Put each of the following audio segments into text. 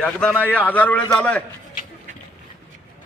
एकदा नाही हजार वेळेस झालंय.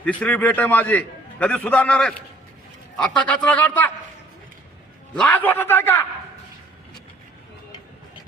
तिसरी भेट आहे माझी. कधी सुधारणार आहेत? आता कचरा काढता. लाज वाटत आहे का?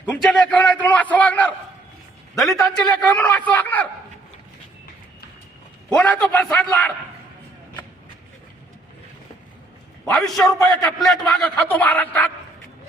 तुमचे लेकर नाहीत म्हणून असं वागणार. दलितांचे लेकर म्हणून असं वागणार. कोण आहे तो प्रसाद लाड? बावीसशे रुपये एका प्लेट माग खातो महाराष्ट्रात.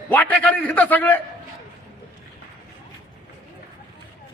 वाटेकरी तिथं सगळे.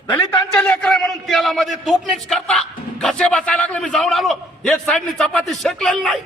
दलितांचे लेकर म्हणून तेलामध्ये तूप मिक्स करता. कसे बसायला लागले मी जाऊन आलो. एक साईडनी चपाती शेकलेली नाही.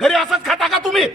घरी असंच खाता का तुम्ही?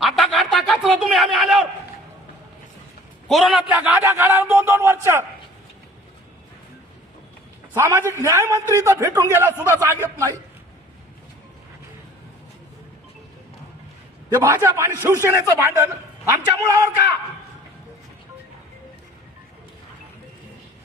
आता काढता कचरा तुम्ही आम्ही आल्यावर. कोरोनातल्या गाड्या काढा दोन दोन वर्ष. सामाजिक न्याय मंत्री इथं भेटून गेला सुद्धा जाग येत नाही. ते भाजप आणि शिवसेनेचं भांडण आमच्या मुळावर का?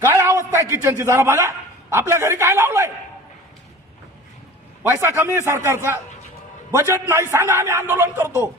काय अवस्था आहे किचनची जरा बघा. आपल्या घरी काय लावलंय? पैसा कमी आहे सरकारचा. बजेट नाही सांगा आम्ही आंदोलन करतो.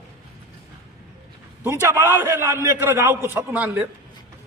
तुमच्या बळावर हे लहान लेकर गाव कुसातून आणले.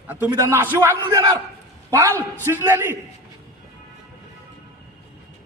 आणि तुम्ही त्यांना अशी वागणूक देणार. पाल शिजलेली.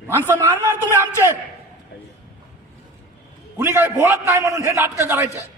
माणसं मारणार तुम्ही आमचे. कुणी काही बोलत नाही म्हणून हे नाटक करायचे.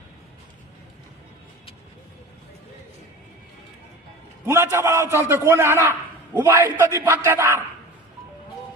कुणाच्या बळावर चालतं कोण आहे आणा? उभा आहे इथं दीपक केदार.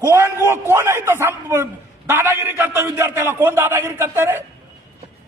कोण कोण कोण आहे इथं दादागिरी करतं विद्यार्थ्याला? कोण दादागिरी करतं रे?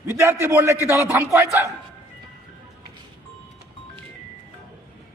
विद्यार्थी बोलले की त्याला थांबवायचं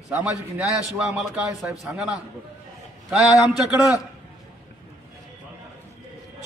सामाजिक न्यायाशिवाय आम्हाला काय साहेब? सांगा ना. काय आहे आमच्याकडं?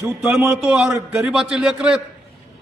जीव तळमळतो और गरीबाचे लेकर आहेत.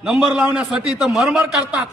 नंबर लावण्यासाठी इथं मरमर करतात.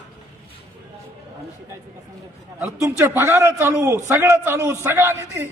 आणि तुमचे पगार चालू सगळं चालू सगळा निधी.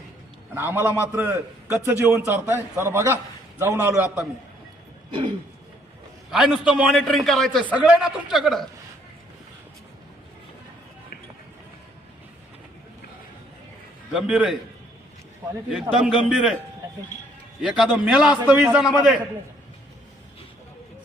आणि आम्हाला मात्र कच्च जेवण चारताय. चला बघा जाऊन आलोय आता मी. काय नुसतं मॉनिटरिंग करायचंय? सगळं आहे ना तुमच्याकडं? गंभीर आहे. एकदम गंभीर आहे. एखादं मेला असतं वीस जणांमध्ये.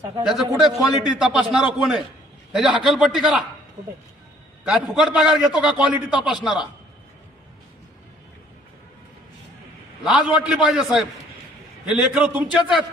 त्याचं कुठे क्वालिटी तपासणारा कोण आहे? त्याची हकलपट्टी करा. काय फुकट पगार घेतो का क्वालिटी तपासणारा? लाज वाटली पाहिजे साहेब. हे लेकर तुमचेच आहेत.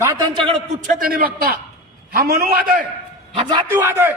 का त्यांच्याकडे तुच्छतेने बघता? हा मनुवाद आहे. हा जातीवाद आहे.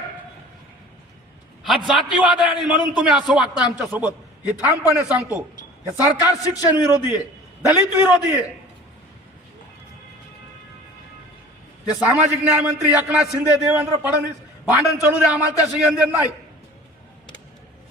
हा जातीवाद आहे आणि म्हणून तुम्ही असं वागता आमच्यासोबत. हे ठामपणे सांगतो. हे सरकार शिक्षण विरोधी आहे. दलित विरोधी आहे. ते सामाजिक न्याय मंत्री एकनाथ शिंदे देवेंद्र फडणवीस भांडण चालू दे आम्हाला त्याशी घेऊन देणं नाही.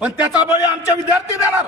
पण त्याचा बळी आमचे विद्यार्थी देणार.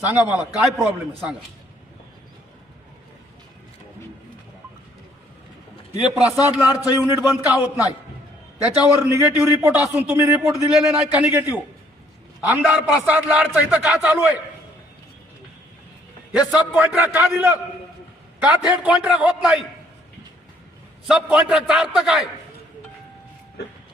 सांगा मला काय प्रॉब्लेम आहे? सांगा. ते प्रसाद लाडचं युनिट बंद का होत नाही? त्याच्यावर निगेटिव्ह रिपोर्ट असून तुम्ही रिपोर्ट दिलेले नाहीत का निगेटिव्ह आमदार प्रसाद लाडचं इथं का चालू आहे? हे सब कॉन्ट्रॅक्ट का दिलं? का थेट कॉन्ट्रॅक्ट होत नाही? सब कॉन्ट्रॅक्टचा अर्थ काय?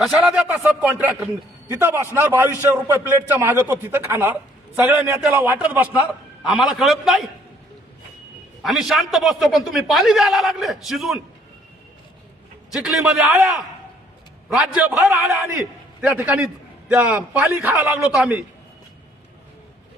कशाला देता सब कॉन्ट्रॅक्ट तिथं बसणार बावीसशे रुपये प्लेटच्या मागे तो तिथं खाणार सगळ्या नेत्याला वाटत बसणार आम्हाला कळत नाही. आम्ही शांत बसतो पण तुम्ही पाली द्यायला लागले शिजून. चिखलीमध्ये आळ्या राज्यभर आळ्या आणि त्या ठिकाणी त्या पाली खायला लागलो तर आम्ही.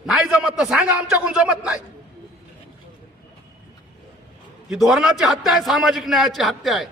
नाही जमत तर सांगा आमच्याकडून जमत नाही. ही धोरणाची हत्या आहे सामाजिक न्यायाची हत्या आहे.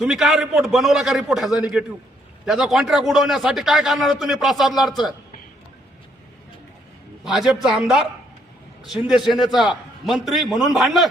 तुम्ही काय रिपोर्ट बनवला का रिपोर्ट ह्याचा निगेटिव्ह त्याचा कॉन्ट्रॅक्ट उडवण्यासाठी काय करणार तुम्ही प्रसाद लाडचं? भाजपचा आमदार शिंदे सेनेचा मंत्री म्हणून भांडणं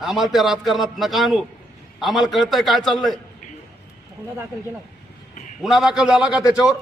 आम्हाला त्या राजकारणात नका आणू. आम्हाला कळतंय काय चाललंय. गुन्हा दाखल केला. गुन्हा दाखल झाला का त्याच्यावर?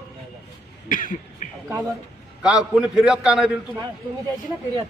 का कोणी फिर्याद का नाही दिली तुम्ही? तुम्ही द्यायची ना फिर्याद.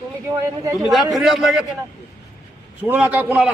तुम्ही किंवा यांनी द्यायची तुम्ही द्या वारंवार फिर्याद लगेच. सोडू नका कुणाला.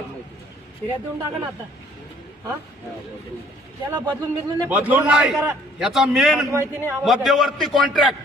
फिर्याद देऊन टाका ना आता. हा? त्याला बदलून बिदलून नाही, बदलून नाही. करा. याचा मेन माहिती नाही आम्हाला मध्यवर्ती कॉन्ट्रॅक्ट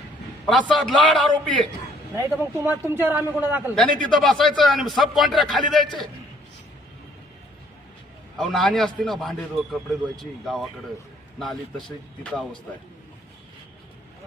प्रसाद लाड आरोपी आहे. नाही तर मग तुम्हाला तुमच्यावर आम्ही गुन्हा दाखल? करू. त्याने तिथं बसायचं आणि सब कॉन्ट्रॅक्ट खाली द्यायचे. अहो नाणी असते ना भांडे धु कपडे धुवायची गावाकडे. नाली तशी तिथं अवस्था आहे.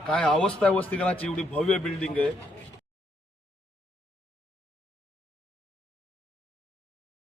काय अवस्था आहे वसतिगृहाची एवढी भव्य बिल्डिंग आहे.